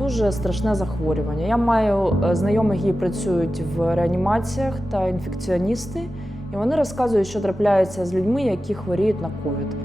дуже страшне захворювання. Я маю е, знайомих, які працюють в реанімаціях та інфекціоністи, і вони розказують, що трапляється з людьми, які хворіють на ковід.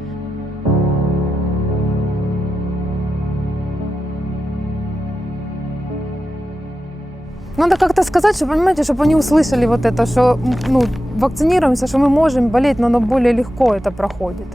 Надо как-то сказать, что, понимаете, чтобы они услышали вот это, что м, ну, вакцинируемся, что мы можем болеть, но оно более легко это проходит.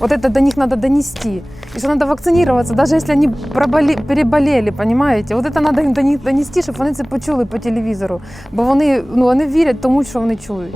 Вот это до них надо донести. И что надо вакцинироваться, даже если они проболе- переболели, понимаете? Вот это надо їм до них донести, щоб вони це почули по телевізору. Бо вони, ну, вони вірять тому, що вони чують.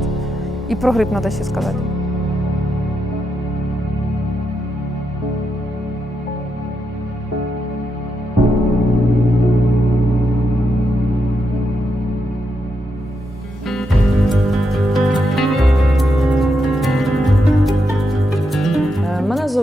І про грип треба ще сказати.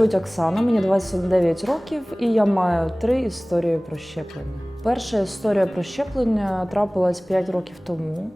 Звуть Оксана, мені 29 років, і я маю три історії про щеплення. Перша історія про щеплення трапилась 5 років тому,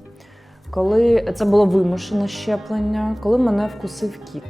коли це було вимушене щеплення, коли мене вкусив кіт.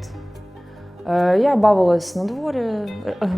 Е, Я бавилась на дворі, е,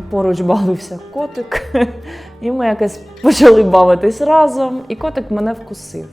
поруч бавився котик, і ми якось почали бавитись разом, і котик мене вкусив.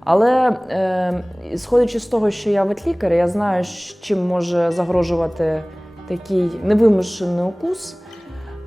Але е, сходячи з того, що я ветлікар, я знаю, чим може загрожувати такий невимушений укус,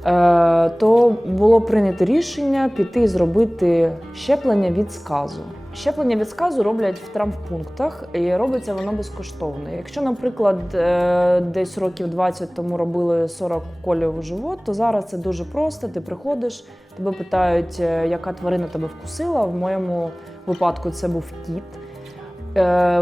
е, то було прийнято рішення піти і зробити щеплення від сказу. Щеплення від сказу роблять в травмпунктах, і робиться воно безкоштовно. Якщо, наприклад, е, десь років 20 тому робили 40 колів у живот, то зараз це дуже просто. Ти приходиш, тебе питають, е, яка тварина тебе вкусила. В моєму випадку це був кіт.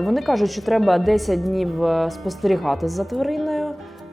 Вони кажуть, що треба 10 днів спостерігати за твариною.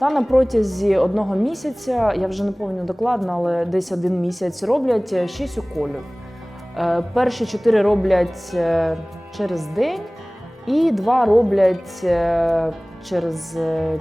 Та на протязі одного місяця, я вже не пам'ятаю докладно, але десь один місяць роблять 6 уколів. Е, Перші 4 роблять е, через день, і два роблять е, через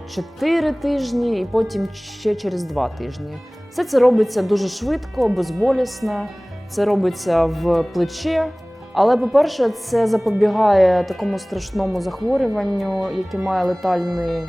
4 тижні, і потім ще через 2 тижні. Все це робиться дуже швидко, безболісно. Це робиться в плече. Але, по-перше, це запобігає такому страшному захворюванню, яке має летальний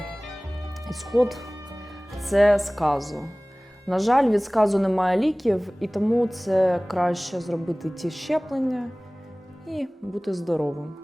ісход це сказу. На жаль, від сказу немає ліків, і тому це краще зробити ті щеплення і бути здоровим.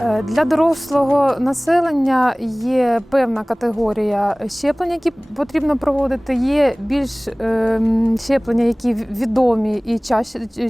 Для дорослого населення є певна категорія щеплень, які потрібно проводити. Є більш ем, щеплення, які відомі і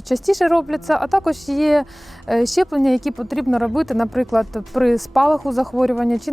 частіше робляться, а також є е, щеплення, які потрібно робити, наприклад, при спалаху захворювання чи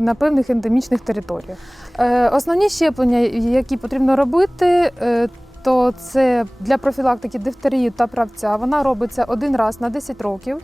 на певних ендемічних територіях. Е, Основні щеплення, які потрібно робити, е, то це для профілактики дифтерії та правця. Вона робиться один раз на 10 років.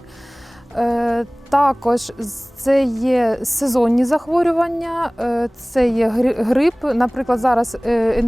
Також це є сезонні захворювання, е, це є гри- грип. Наприклад, зараз е,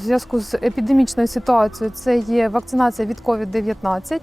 в зв'язку з епідемічною ситуацією це є вакцинація від COVID-19.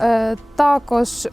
Е, Також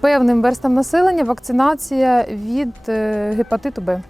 певним верстам населення вакцинація від гепатиту Б.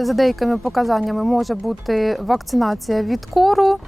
За деякими показаннями може бути вакцинація від кору.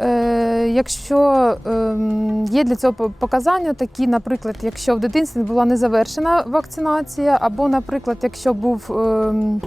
Е, Якщо ем, є для цього показання, такі, наприклад, якщо в дитинстві була незавершена вакцинація, або, наприклад, якщо був ем,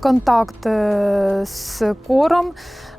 контакт е, з кором,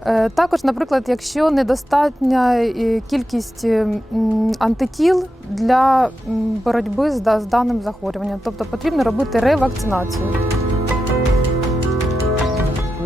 Е, також, наприклад, якщо недостатня кількість ем, антитіл для боротьби з даним захворюванням, тобто потрібно робити ревакцинацію.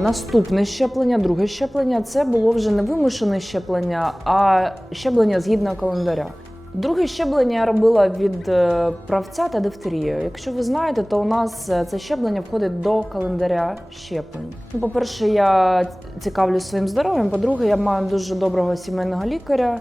Наступне щеплення, друге щеплення це було вже не вимушене щеплення, а щеплення згідно календаря. Друге щеплення я робила від е, правця та дифтерії. Якщо ви знаєте, то у нас е, це щеплення входить до календаря щеплень. Ну, по-перше, я цікавлюсь своїм здоров'ям. По-друге, я маю дуже доброго сімейного лікаря.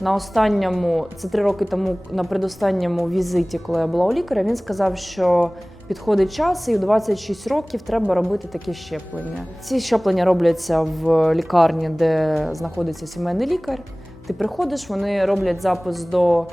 На останньому, це три роки тому, на предостанньому візиті, коли я була у лікаря, він сказав, що підходить час, і у 26 років треба робити таке щеплення. Ці щеплення робляться в лікарні, де знаходиться сімейний лікар. Ти приходиш, вони роблять запис до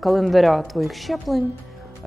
календаря твоїх щеплень.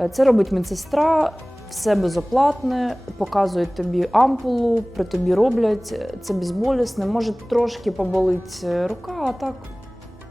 Е, Це робить медсестра, все безоплатне, показують тобі ампулу, при тобі роблять. Це безболісне, може трошки поболить е, рука, а так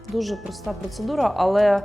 дуже проста процедура, але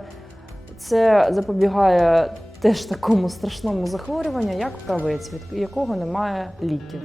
це запобігає теж такому страшному захворюванню, як правець, від якого немає ліків.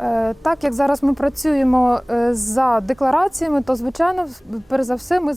Е, Так як зараз ми працюємо е, за деклараціями, то звичайно, перш за все, ми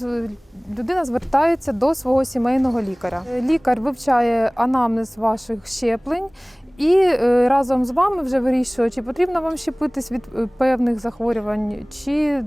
людина звертається до свого сімейного лікаря. Е, Лікар вивчає анамнез ваших щеплень. І разом з вами вже вирішує, чи потрібно вам щепитись від певних захворювань, чи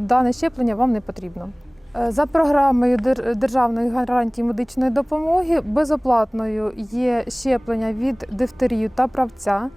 дане щеплення вам не потрібно. Е, За програмою державної гарантії медичної допомоги безоплатною є щеплення від дифтерію та правця.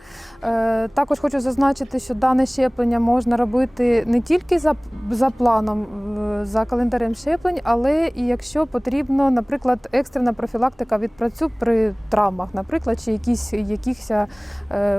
Е, Також хочу зазначити, що дане щеплення можна робити не тільки за, за планом, е, за календарем щеплень, але і якщо потрібно, наприклад, екстрена профілактика від працю при травмах, наприклад, чи якихось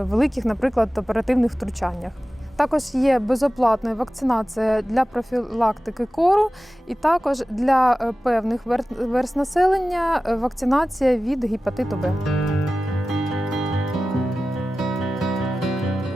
великих, наприклад, оперативних втручаннях. Також є безоплатна вакцинація для профілактики кору, і також для е, певних верст населення е, вакцинація від гепатиту Б.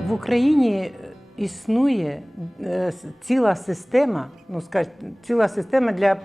В Україні існує е, ціла система, ну скажімо, ціла система для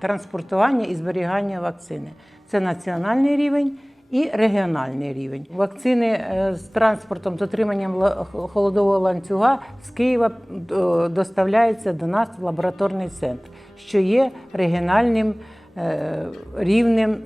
транспортування і зберігання вакцини. Це національний рівень і регіональний рівень. Вакцини е, з транспортом, з отриманням холодового ланцюга з Києва е, доставляються до нас в лабораторний центр, що є регіональним е, рівнем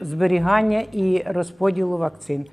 зберігання і розподілу вакцин.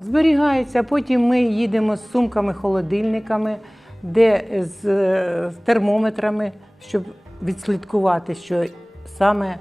Зберігається, потім ми їдемо з сумками-холодильниками, де з термометрами, щоб відслідкувати, що саме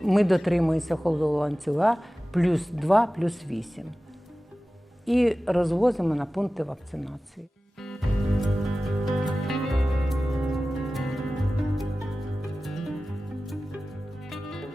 ми дотримуємося холодового ланцюга плюс 2, плюс 8. І розвозимо на пункти вакцинації.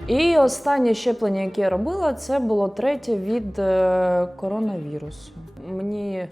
І останнє щеплення, яке я робила, це було третє від е, коронавірусу. Мені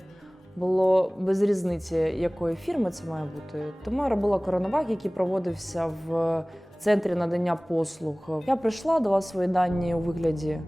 було без різниці, якої фірми це має бути. Тому я робила коронавак, який проводився в центрі надання послуг. Я прийшла, дала свої дані у вигляді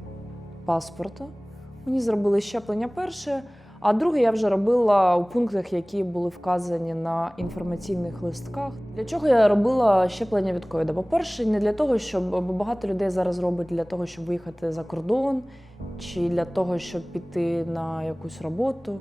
паспорта. Мені зробили щеплення перше, а друге я вже робила у пунктах, які були вказані на інформаційних листках. Для чого я робила щеплення від ковіда? По-перше, не для того, щоб багато людей зараз робить для того, щоб виїхати за кордон, чи для того, щоб піти на якусь роботу.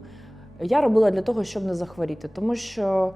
Я робила для того, щоб не захворіти, тому що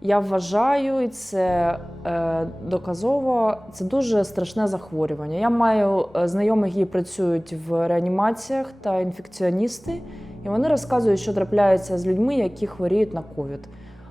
я вважаю, і це е, доказово, це дуже страшне захворювання. Я маю е, знайомих, які працюють в реанімаціях та інфекціоністи, і вони розказують, що трапляється з людьми, які хворіють на ковід,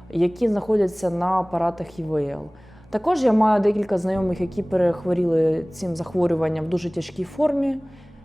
які знаходяться на апаратах ІВЛ. Також я маю декілька знайомих, які перехворіли цим захворюванням в дуже тяжкій формі.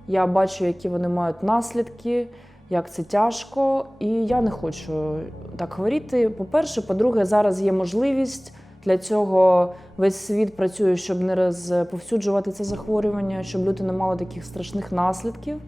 Я бачу, які вони мають наслідки, як це тяжко, і я не хочу так хворіти. По-перше, по-друге, зараз є можливість для цього весь світ працює, щоб не розповсюджувати це захворювання, щоб люди не мали таких страшних наслідків.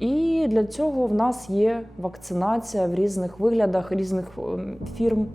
І для цього в нас є вакцинація в різних виглядах, різних ем, фірм.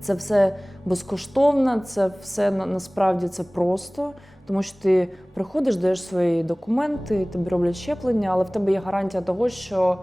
Це все безкоштовно, це все насправді це просто, тому що ти приходиш, даєш свої документи, тобі роблять щеплення, але в тебе є гарантія того, що,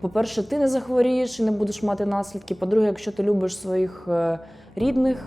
по-перше, ти не захворієш і не будеш мати наслідки. По-друге, якщо ти любиш своїх е, рідних,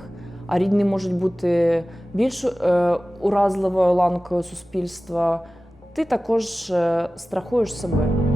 а рідні можуть бути більш е, уразливою ланкою суспільства, ти також е, страхуєш себе.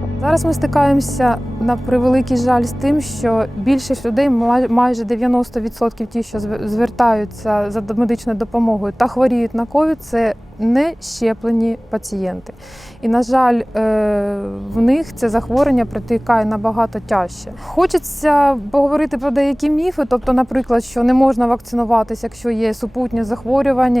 Зараз ми стикаємося на превеликий жаль з тим, що більшість людей, май- майже 90% ті, що звертаються за медичною допомогою та хворіють на ковід, це не щеплені пацієнти. І, на жаль, е, в них це захворювання протікає набагато тяжче. Хочеться поговорити про деякі міфи, тобто, наприклад, що не можна вакцинуватися, якщо є супутні захворювання,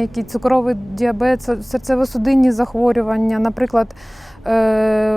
які цукровий діабет, серцево-судинні захворювання, наприклад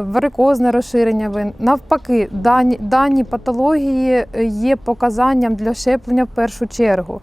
варикозне розширення вен. Навпаки, дані, дані патології е, є показанням для щеплення в першу чергу.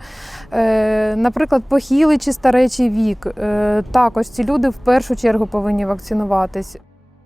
Е, Наприклад, похилий чи старечий вік. е, Також ці люди в першу чергу повинні вакцинуватись.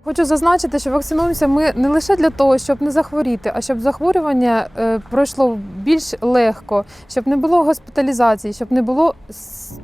Хочу зазначити, що вакцинуємося ми не лише для того, щоб не захворіти, а щоб захворювання е, пройшло більш легко, щоб не було госпіталізації, щоб не було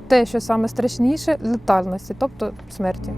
те, що саме страшніше летальності, тобто смерті.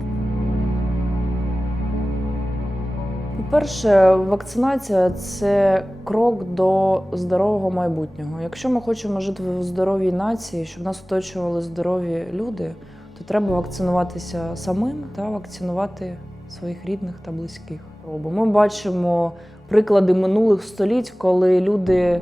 По-перше, вакцинація це крок до здорового майбутнього. Якщо ми хочемо жити в здоровій нації, щоб нас оточували здорові люди, то треба вакцинуватися самим та вакцинувати своїх рідних та близьких. Бо Ми бачимо приклади минулих століть, коли люди,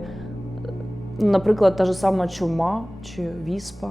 наприклад, та ж сама чума чи віспа.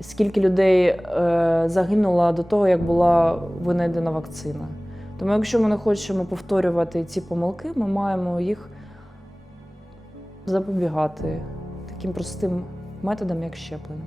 Скільки людей е, загинуло до того, як була винайдена вакцина. Тому, якщо ми не хочемо повторювати ці помилки, ми маємо їх запобігати таким простим методом, як щеплення.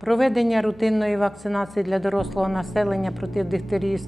Проведення рутинної вакцинації для дорослого населення проти дифтерії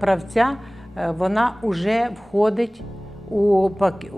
правця е, вона вже входить у пак-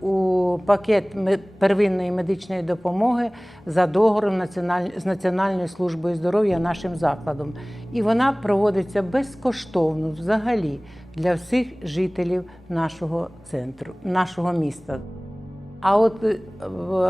у- пакет первинної медичної допомоги за договором з Національною службою здоров'я нашим закладом. І вона проводиться безкоштовно взагалі для всіх жителів нашого центру, нашого міста. А от е,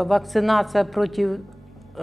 вакцинація проти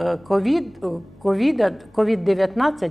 е, ковід, ковіда, ковід-19,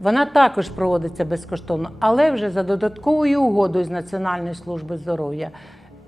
вона також проводиться безкоштовно, але вже за додатковою угодою з Національної служби здоров'я.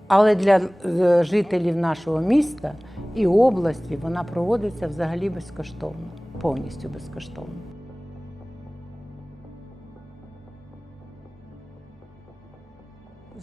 Але для е, жителів нашого міста і області вона проводиться взагалі безкоштовно, повністю безкоштовно.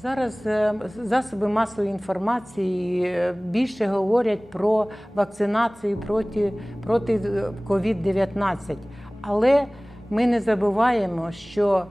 Зараз е, засоби масової інформації е, більше говорять про вакцинацію проти, проти е, COVID-19. Але ми не забуваємо, що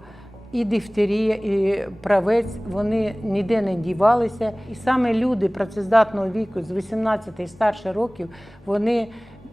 і дифтерія, і правець вони ніде не дівалися. І саме люди працездатного віку з 18 і старше років вони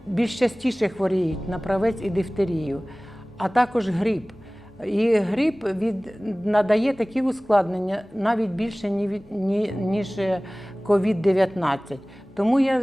більш частіше хворіють на правець і дифтерію, а також грип. І грип від, надає такі ускладнення навіть більше, ні ні- ніж COVID-19. Тому я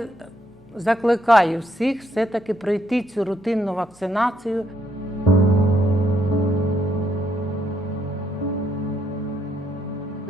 закликаю всіх все-таки пройти цю рутинну вакцинацію.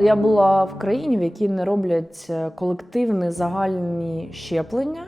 Я була в країні, в якій не роблять е, колективні загальні щеплення.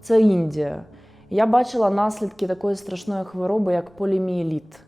Це Індія. Я бачила наслідки такої страшної хвороби, як поліміеліт.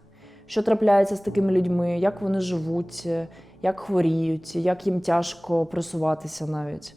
Що трапляється з такими людьми, як вони живуть, е, як хворіють, як їм тяжко просуватися навіть.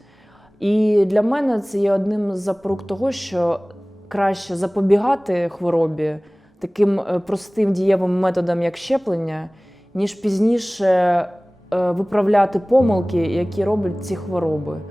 І для мене це є одним з запорук того, що краще запобігати хворобі таким е, простим дієвим методом, як щеплення, ніж пізніше виправляти помилки, які роблять ці хвороби.